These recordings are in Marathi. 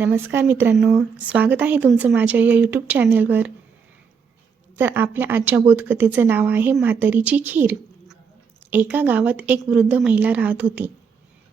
नमस्कार मित्रांनो स्वागत आहे तुमचं माझ्या या यूट्यूब चॅनलवर तर आपल्या आजच्या बोधकथेचं नाव आहे म्हातारीची खीर. एका गावात एक वृद्ध महिला राहत होती.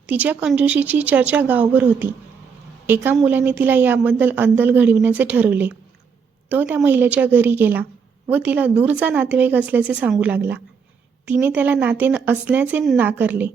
तिच्या कंजुशीची चर्चा गावभर होती. एका मुलाने तिला याबद्दल अद्दल घडविण्याचे ठरवले. तो त्या महिलेच्या घरी गेला व तिला दूरचा नातेवाईक असल्याचे सांगू लागला. तिने त्याला नाते असल्याचे नाकारले.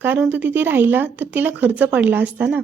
कारण तो तिथे राहिला तर तिला खर्च पडला असता ना?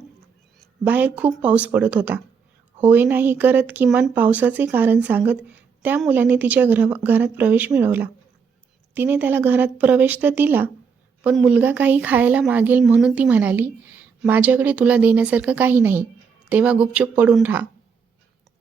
बाहेर खूप पाऊस पडत होता. होय नाही करत किमान पावसाचे कारण सांगत त्या मुलाने तिच्या घरा घरात प्रवेश मिळवला. तिने त्याला घरात प्रवेश तर दिला पण मुलगा काही खायला मागेल म्हणून ती म्हणाली माझ्याकडे तुला देण्यासारखं काही नाही तेव्हा गुपचूप पडून राहा.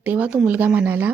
तेव्हा तो मुलगा म्हणाला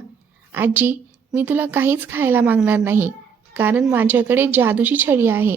आजी मी तुला काहीच खायला मागणार नाही कारण माझ्याकडे जादूची छडी आहे.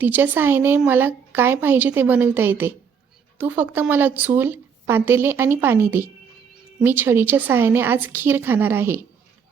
तिच्या सहाय्याने मला काय पाहिजे ते बनवता येते. तू फक्त मला चूल पातेले आणि पाणी दे. मी छडीच्या सहाय्याने आज खीर खाणार आहे.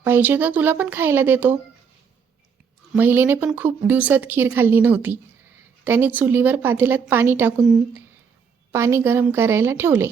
पाहिजे तर तुला पण खायला देतो. महिलेने पण खूप दिवसात खीर खाल्ली नव्हती. त्याने चुलीवर पातेल्यात पाणी टाकून पाणी गरम करायला ठेवले.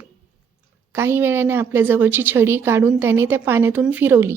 काही वेळाने आपल्या जवळची छडी काढून त्याने त्या पाण्यातून फिरवली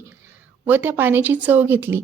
व त्या पाण्याची चव घेतली.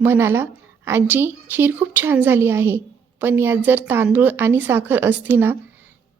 म्हणाला आजी खीर खूप छान झाली आहे. पण यात जर तांदूळ आणि साखर असती ना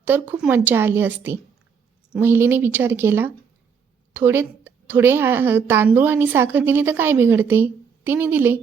तर खूप मज्जा आली असती. महिलेने विचार केला थोडे थोडे तांदूळ आणि साखर दिली तर काय बिघडते? तिने दिले.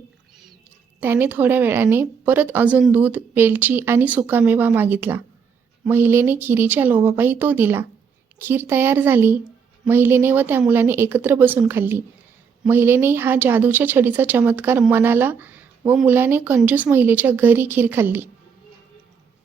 त्याने थोड्या वेळाने परत अजून दूध वेलची आणि सुकामेवा मागितला. महिलेने खिरीच्या लोभापायी तो दिला. खीर तयार झाली. महिलेने व त्या मुलाने एकत्र बसून खाल्ली. महिलेने हा जादूच्या छडीचा चमत्कार मनाला व मुलाने कंजूस महिलेच्या घरी खीर खाल्ली.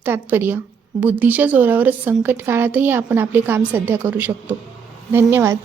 तात्पर्य बुद्धीच्या जोरावरच संकट काळातही आपण आपले काम सध्या करू शकतो. धन्यवाद.